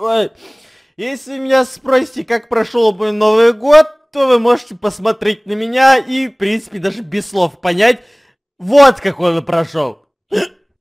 Ой, если меня спросите, как прошел мой Новый год, то вы можете посмотреть на меня и, в принципе, даже без слов понять, вот как он прошел.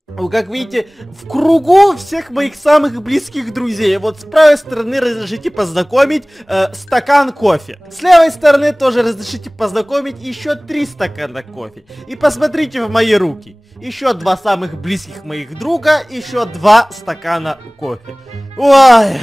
Ну, как видите, в кругу всех моих самых близких друзей. Вот с правой стороны разрешите познакомить э, стакан кофе. С левой стороны тоже разрешите познакомить еще три стакана кофе. И посмотрите в мои руки. Еще два самых близких моих друга, еще два стакана кофе. Ой,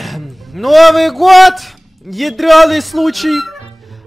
Новый год, ядреный случай.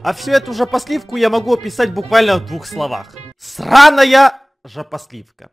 А всю эту жопосливку я могу описать буквально в двух словах. Сраная жопосливка.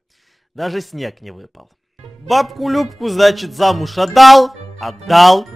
Даже снег не выпал. Бабку Любку, значит, замуж отдал, отдал.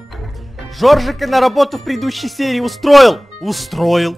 Жоржика на работу в предыдущей серии устроил, устроил.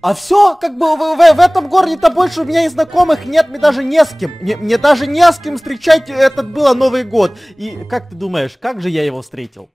А все, как бы в, в, в этом городе-то больше у меня и знакомых нет, мне даже не с кем. Мне, мне даже не с кем встречать этот было Новый год. И как ты думаешь, как же я его встретил?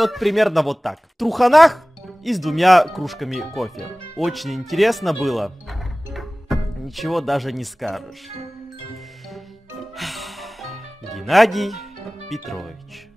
Вот примерно вот так. В Труханах и с двумя кружками кофе. Очень интересно было. Ничего даже не скажешь. Геннадий Петрович.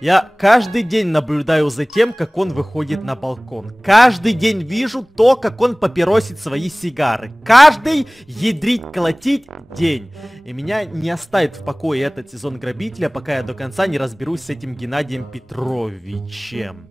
Я каждый день наблюдаю за тем, как он выходит на балкон. Каждый день вижу то, как он папиросит свои сигары. Каждый ядрить, колотить день. И меня не оставит в покое этот сезон грабителя, пока я до конца не разберусь с этим Геннадием Петровичем.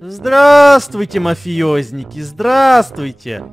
Здравствуйте, мафиозники, здравствуйте.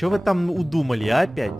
Чё вы там удумали, а, опять?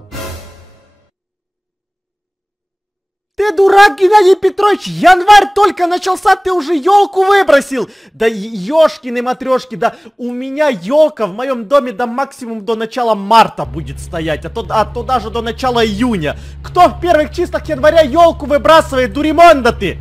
Ты дурак, Геннадий Петрович! Январь только начался, ты уже елку выбросил! Да ёшкины матрешки, да у меня елка в моем доме до максимум до начала марта будет стоять, а то, а то даже до начала июня. Кто в первых числах января елку выбрасывает, дуримонда ты?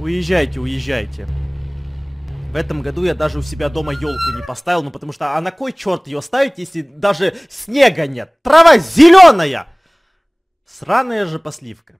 Уезжайте, уезжайте. В этом году я даже у себя дома елку не поставил, ну потому что, а на кой черт ее ставить, если даже снега нет? Трава зеленая! Сраная же посливка.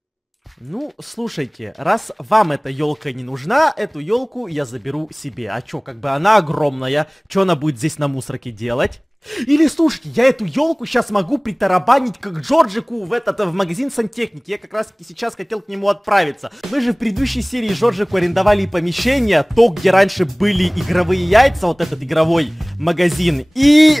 Ну, слушайте, раз вам эта елка не нужна, эту елку я заберу себе. А чё, как бы она огромная, что она будет здесь на мусорке делать? Или, слушайте, я эту елку сейчас могу притарабанить как Джорджику в этот, в магазин сантехники. Я как раз таки сейчас хотел к нему отправиться. Мы же в предыдущей серии Джорджику арендовали помещение, то, где раньше были игровые яйца, вот этот игровой магазин, и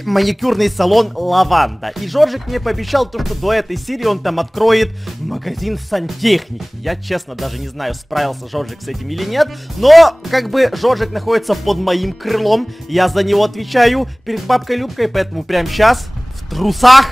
маникюрный салон Лаванда. И Джорджик мне пообещал то, что до этой серии он там откроет магазин сантехники. Я, честно, даже не знаю, справился Джорджик с этим или нет, но, как бы, Джорджик находится под моим крылом, я за него отвечаю перед бабкой Любкой, поэтому прямо сейчас в трусах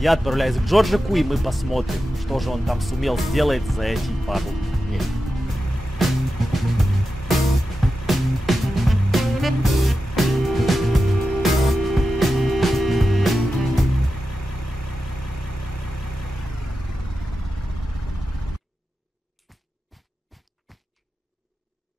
я отправляюсь к Джорджику, и мы посмотрим, что же он там сумел сделать за эти пару дней.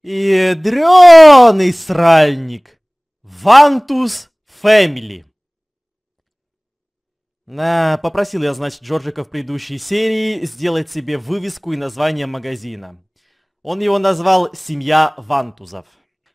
Ядреный сральник. Вантус Фэмили. На, попросил я, значит, Джорджика в предыдущей серии сделать себе вывеску и название магазина. Он его назвал «Семья Вантузов».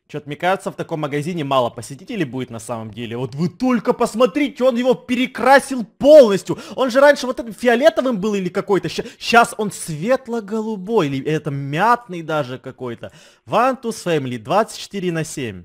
Что-то, мне кажется, в таком магазине мало посетителей будет на самом деле. Вот вы только посмотрите, он его перекрасил полностью. Он же раньше вот этим фиолетовым был или какой-то. Сейчас он светло-голубой, или это мятный даже какой-то. Вантус Family 24 на 7.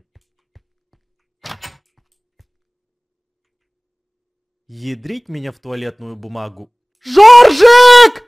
Ядрить меня в туалетную бумагу. Жоржик!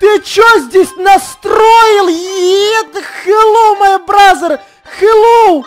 Ты чё здесь настроил? Ед... Hello, my brother! Hello!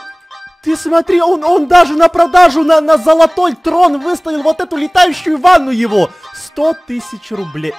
Ты смотри, он, он даже на продажу на, на золотой трон выставил вот эту летающую ванну его. 100 тысяч рублей.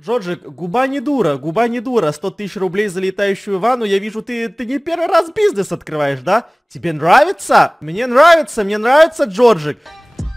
Джорджик, губа не дура, губа не дура. 100 тысяч рублей за летающую ванну. Я вижу, ты, ты не первый раз бизнес открываешь, да? Тебе нравится? Мне нравится, мне нравится, Джорджик.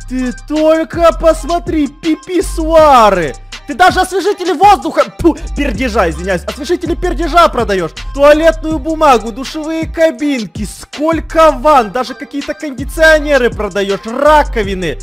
Ты только посмотри, пиписуары! Ты даже освежители воздуха, пу, пердежа, извиняюсь, освежители пердежа продаешь. Туалетную бумагу, душевые кабинки, сколько ванн, даже какие-то кондиционеры продаешь, раковины.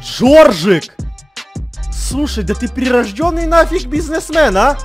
Джорджик! Слушай, да ты прирожденный нафиг бизнесмен, а?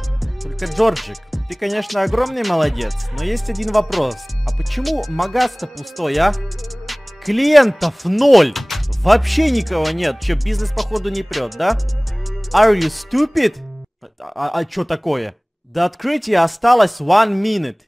Только Джорджик, ты, конечно, огромный молодец, но есть один вопрос. А почему магаз-то пустой, а? Клиентов ноль! Вообще никого нет. Че, бизнес походу не прет, да? Are you stupid? А, а что такое? До открытия осталось one minute.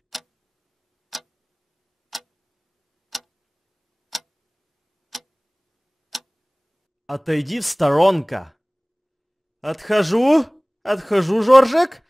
Отойди в сторонка. Отхожу. Отхожу, Жоржик.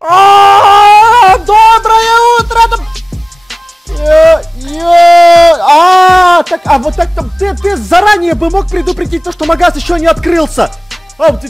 А, Доброе утро! Так, а вот так ты, ты заранее бы мог предупредить то, что магаз еще не открылся. Добрый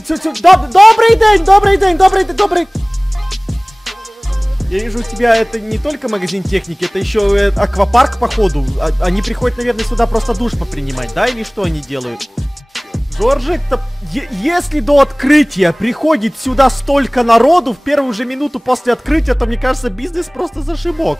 день, добрый день, добрый день, добрый. Я вижу, у тебя это не только магазин техники, это еще э, аквапарк, походу. А, они приходят, наверное, сюда просто душ попринимать, да? Или что они делают? Джорджик-то, если до открытия приходит сюда столько народу в первую же минуту после открытия, то, мне кажется, бизнес просто зашибок.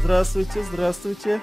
Здравствуйте, здравствуйте.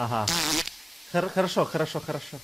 Ага. Хор хорошо, хорошо, хорошо.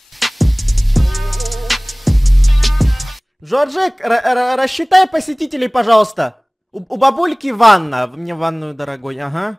Джорджик, рассчитай посетителей, пожалуйста. У, у бабульки ванна. Мне ванную, дорогой, ага.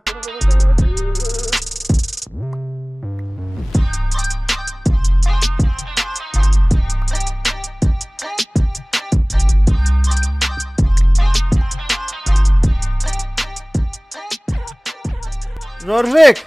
Жоржик,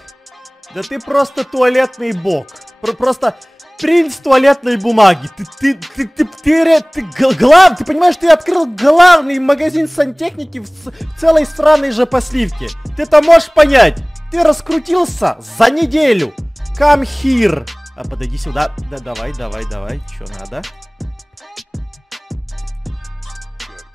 да ты просто туалетный бог. Про просто принц туалетной бумаги. Ты, ты, ты, ты, ты, ты, ты глав, ты понимаешь, ты открыл главный магазин сантехники в, в целой странной же посливке. Ты это можешь понять. Ты раскрутился за неделю. Come here. А подойди сюда. Да давай, давай, давай. Что надо?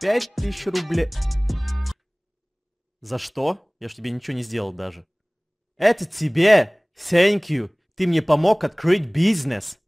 Пять тысяч рублей. За что? Я ж тебе ничего не сделал даже. Это тебе! Thank you! Ты мне помог открыть бизнес.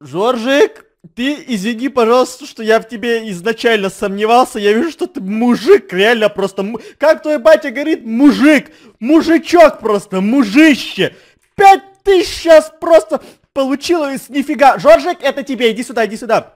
Жоржик, ты извини, пожалуйста, что я в тебе изначально сомневался. Я вижу, что ты мужик, реально просто... Как твой батя говорит, мужик! Мужичок просто, мужище! Пять тысяч сейчас просто получилось, нифига. Жоржик, это тебе, иди сюда, иди сюда.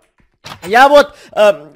Я вот... Э...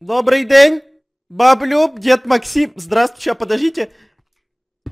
Добрый день. Баблюб, дед Максим, здравствуйте, а подождите.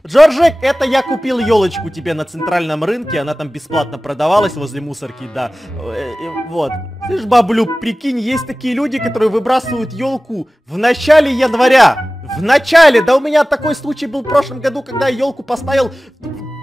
Джорджик, это я купил елочку тебе на центральном рынке, она там бесплатно продавалась возле мусорки, да. Э, вот. Слышь, баблюб, прикинь, есть такие люди, которые выбрасывают елку в начале января. В начале, да у меня такой случай был в прошлом году, когда я елку поставил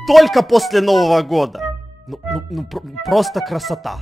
только после Нового года. Ну, ну, ну, просто красота.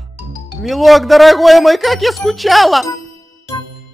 Милок, дорогой мой, как я скучала!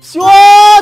Все,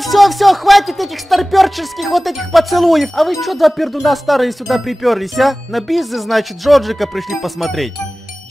все, все, хватит этих старперческих вот этих поцелуев. А вы что, два пердуна старые сюда приперлись, а? На бизнес, значит, Джорджика пришли посмотреть.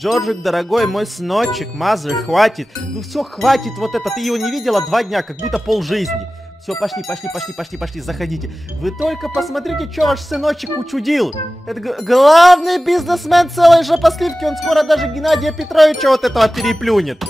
Джорджик, дорогой мой сыночек, Мазер, хватит. Ну все, хватит вот это. Ты его не видела два дня, как будто пол жизни. Все, пошли, пошли, пошли, пошли, пошли, заходите. Вы только посмотрите, что ваш сыночек учудил. Это главный бизнесмен целой жопосливки. Он скоро даже Геннадия Петровича вот этого переплюнет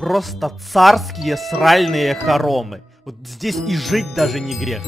просто царские сральные хоромы. Вот здесь и жить даже не грех.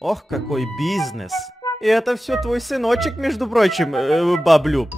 Ох, какой бизнес. И это все твой сыночек, между прочим, э, баблю.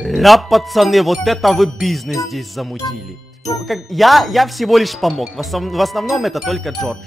Ля, пацаны, вот это вы бизнес здесь замутили. Ну, как, я, я всего лишь помог. В, основ, в основном это только Джорджик.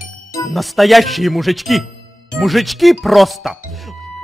Настоящие мужички. Мужички просто.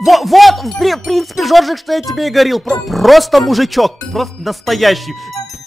Вот, вот, в, в принципе, Жоржик, что я тебе и говорил. Про, просто мужичок. Просто настоящий.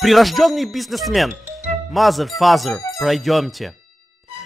Прирожденный бизнесмен. Mother, father, пройдемте.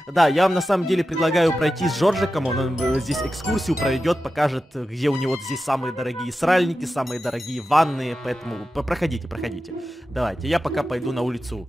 Да, я вам на самом деле предлагаю пройти с Жоржиком, он, он здесь экскурсию проведет, покажет, где у него здесь самые дорогие сральники, самые дорогие ванны, поэтому проходите, проходите. Давайте, я пока пойду на улицу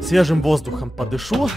свежим воздухом подышу.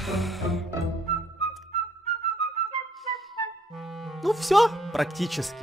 Ну все, практически.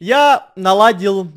Я наладил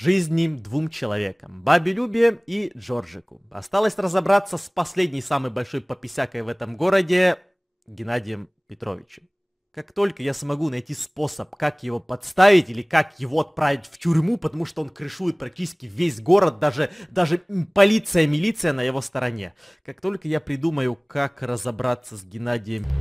жизни двум человекам, Бабе Любе и Джорджику. Осталось разобраться с последней самой большой пописякой в этом городе, Геннадием Петровичем. Как только я смогу найти способ, как его подставить или как его отправить в тюрьму, потому что он крышует практически весь город, даже, даже полиция, милиция на его стороне. Как только я придумаю, как разобраться с Геннадием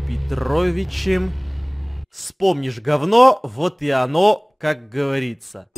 Петровичем, вспомнишь говно, вот и оно, как говорится.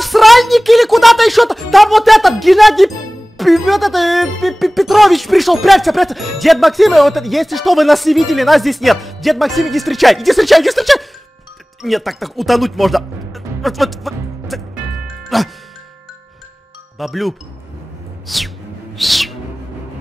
В сральник или куда-то еще Геннадий вот это, э, Петрович пришел, прячься, прячься. Дед Максим, э, вот, если что, вы нас не видели, нас здесь нет. Дед Максим, иди встречай, иди встречай, иди встречай. Нет, так, так, утонуть можно. Вот, вот, вот. Баблюб.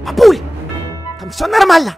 Бабуль, там все нормально.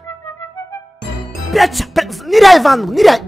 Прячься, прячься, ныряй в ванну, ныряй.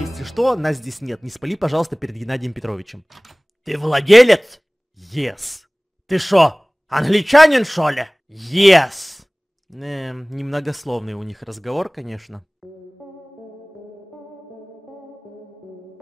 Если что, нас здесь нет. Не спали, пожалуйста, перед Геннадием Петровичем. Ты владелец? Yes. Ты шо, англичанин, шо ли? Yes. Э, немногословный у них разговор, конечно.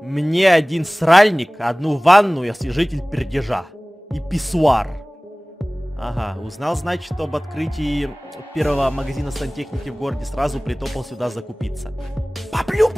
Мне один сральник, одну ванну и освежитель пердежа. И писсуар. Ага, узнал, значит, об открытии первого магазина сантехники в городе, сразу притопал сюда закупиться. Баблюб!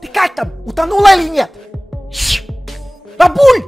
Ты как там? Утонула или нет? Бабуль!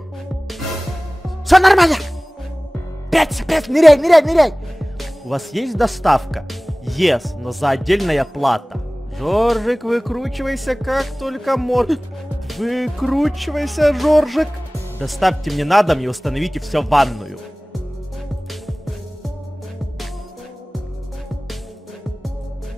Все нормально! Пять, пять, ныряй, ныряй, ныряй! У вас есть доставка? Yes, но за отдельная плата. Жоржик, выкручивайся как только можешь. Выкручивайся, Жоржик. Доставьте мне на дом и установите все в ванную.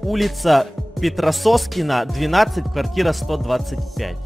Улица Петрососкина, 12, квартира 125.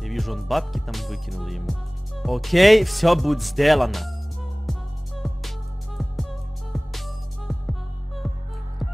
Я вижу, он бабки там выкинул ему. Окей, все будет сделано.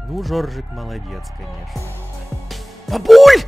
Ну, Жоржик молодец, конечно. Бабуль!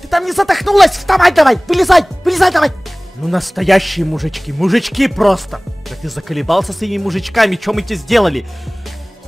Ты там не затохнулась? Вставай давай! Вылезай! Вылезай давай! Ну, настоящие мужички. Мужички просто! Да ты заколебался с этими мужичками. Что мы тебе сделали?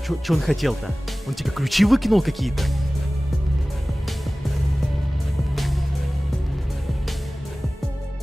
Что он хотел-то? Он тебе ключи выкинул какие-то?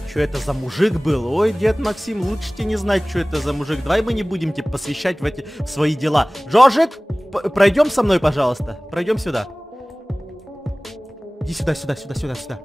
Что это за мужик был? Ой, дед Максим, лучше тебе не знать, что это за мужик. Давай мы не будем тебе посвящать в эти свои дела. Жожик, пройдем со мной, пожалуйста. Пройдем сюда. Иди сюда, сюда, сюда, сюда, сюда.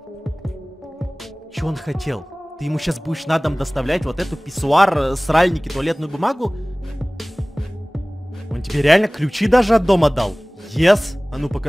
Что он хотел? Ты ему сейчас будешь на дом доставлять вот эту писсуар, э, сральники, туалетную бумагу? Он тебе реально ключи даже от дома дал? Yes? А ну пока...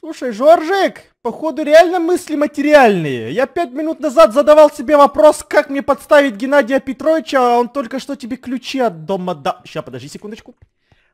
Слушай, Жоржик, походу реально мысли материальные. Я пять минут назад задавал себе вопрос, как мне подставить Геннадия Петровича, а он только что тебе ключи от дома дал. Сейчас, подожди секундочку.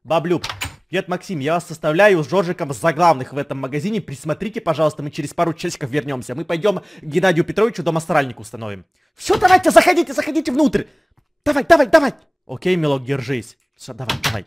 Баблюб, Дед Максим, я вас составляю с Жоржиком за главных в этом магазине. Присмотрите, пожалуйста, мы через пару часиков вернемся. Мы пойдем Геннадию Петровичу дома сральник установим. Все, давайте, заходите, заходите внутрь. Давай, давай, давай. Окей, милок, держись. Все, давай, давай.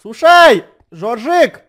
Слушай, Жоржик,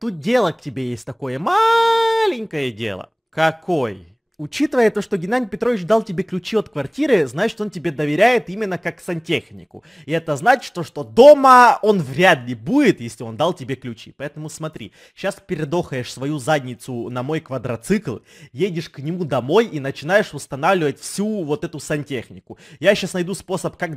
тут дело к тебе есть такое маленькое дело. Какой? Учитывая то, что Геннадий Петрович дал тебе ключи от квартиры, значит, он тебе доверяет именно как сантехнику. И это значит, что, что дома он вряд ли будет, если он дал тебе ключи. Поэтому смотри, сейчас передохаешь свою задницу на мой квадроцикл, едешь к нему домой и начинаешь устанавливать всю вот эту сантехнику. Я сейчас найду способ, как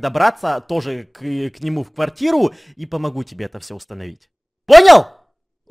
добраться тоже к, к нему в квартиру и помогу тебе это все установить. Понял?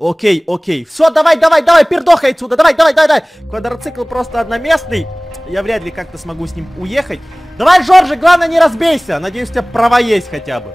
Окей, окей. Все, давай, давай, давай, пердохай отсюда. Давай, давай, давай, давай. Квадроцикл просто одноместный. Я вряд ли как-то смогу с ним уехать. Давай, Жоржи, главное не разбейся. Надеюсь, у тебя права есть хотя бы.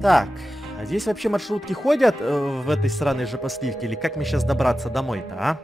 Так, а здесь вообще маршрутки ходят э, в этой сраной же посливке? Или как мне сейчас добраться домой-то, а?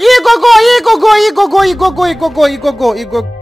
Иго-го, иго-го, иго-го, иго-го, иго-го, иго-го, иго-го.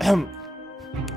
Эм,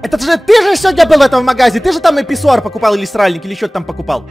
это же ты же сегодня был в этом магазе, ты же там и писсуар покупал или сральник, или что там покупал.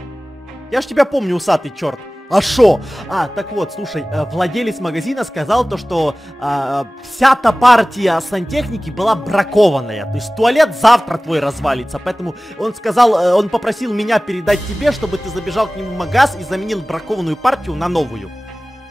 Я ж тебя помню, усатый черт. А шо? А, так вот, слушай, э, владелец магазина сказал то, что э, вся та партия сантехники была бракованная. То есть туалет завтра твой развалится. Поэтому он сказал, э, он попросил меня передать тебе, чтобы ты забежал к нему в магаз и заменил бракованную партию на новую.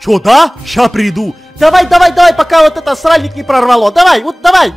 Чё, да? Ща приду. Давай, давай, давай, пока вот это сральник не прорвало. Давай, вот давай.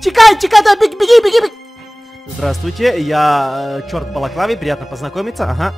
Тикай, тикай, да, беги, беги, беги. Здравствуйте, я э, черт Балаклаве, приятно познакомиться, ага.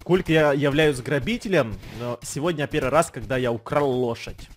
Сколько я являюсь грабителем, но сегодня первый раз, когда я украл лошадь.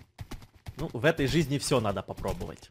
Ну, в этой жизни все надо попробовать.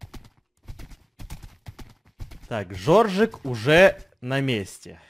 Так, Жоржик уже на месте.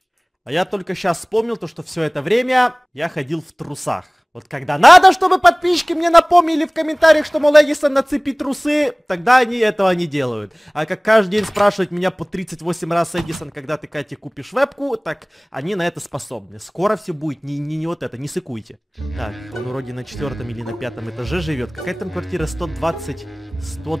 А я только сейчас вспомнил то, что все это время я ходил в трусах. Вот когда надо, чтобы подписчики мне напомнили в комментариях, что, мол, Эдисон нацепит трусы, тогда они этого не делают. А как каждый день спрашивать меня по 38 раз, Эдисон, когда ты, Катя, купишь вебку, так они на это способны. Скоро все будет, не, не, не вот это, не сыкуйте. Так, он вроде на четвертом или на пятом этаже живет. Какая там квартира? 120, 100,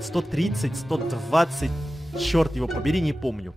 130, 120, черт его побери, не помню.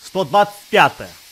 125 -я.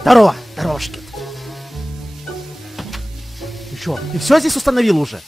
Здорово, дорожки. Ну чё, ты все здесь установил уже?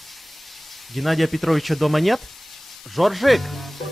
Геннадия Петровича дома нет? Жоржик,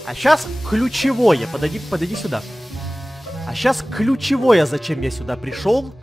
а сейчас ключевое, подойди, подойди сюда. А сейчас ключевое, зачем я сюда пришел.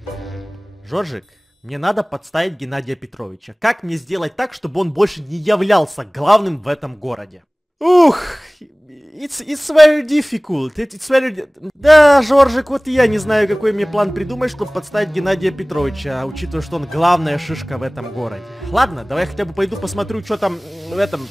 Жоржик, мне надо подставить Геннадия Петровича. Как мне сделать так, чтобы он больше не являлся главным в этом городе? Ух, it's, it's very difficult. It's very... Да, Жоржик, вот я не знаю, какой мне план придумать, чтобы подставить Геннадия Петровича, учитывая, что он главная шишка в этом городе. Ладно, давай хотя бы пойду посмотрю, что там в этом...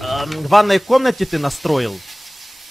Э, в ванной комнате ты настроил.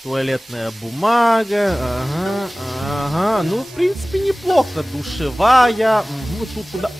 Туалетная бумага, ага, ага. Ну, в принципе, неплохо. Душевая. Угу, тут туда...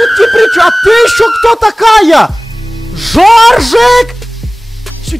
тут, не при чем. А ты еще кто такая? Жоржик!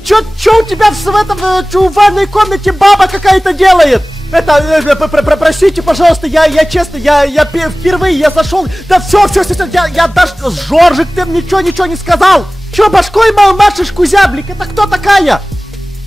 Чё, чё у тебя в, в этом, э, в ванной комнате баба какая-то делает? Это, э, э, про, про, простите, пожалуйста, я, я честно, я, я впервые, я зашел, да все, все, все, я, я даже, Жоржик, ты ничего, ничего не сказал. Чё, башкой мол машешь, кузяблик, это кто такая?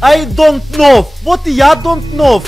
I don't know, вот и я don't know.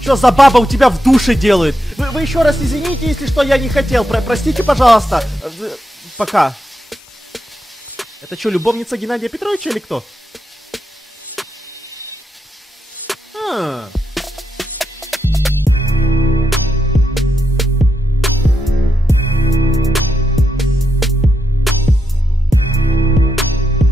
Что за баба у тебя в душе делает? Вы, вы еще раз извините, если что, я не хотел. Про простите, пожалуйста. Пока. Это что, любовница Геннадия Петровича или кто? А,